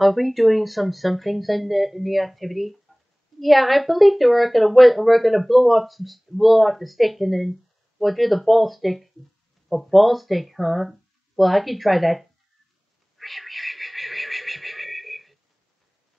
Are we doing some somethings in the in the activity? Yeah, I believe that we're gonna we're gonna blow up some blow out the stick and then we'll do the ball stick. A ball stick, huh? Well, I can try that.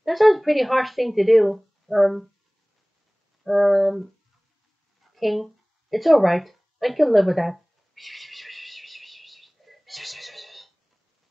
That sounds a pretty harsh thing to do. Um, um, King, it's all right. I can live with that.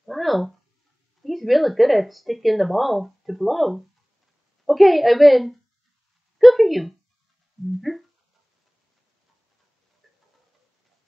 Wow, he's really good at sticking the ball to blow. Okay, I win. Good for you. Mm-hmm.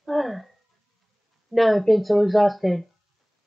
Ah, now I've been so exhausted.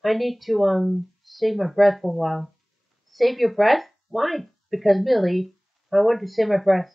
I need to um save my breath for a while. Save your breath? Why? Because Millie, I want to save my breath.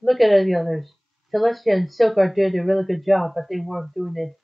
Look at the others. Celestia and Silk did a really good job, but they weren't doing it.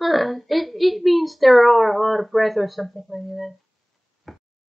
Huh, it, it means they are out of breath or something like that.